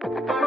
Bye.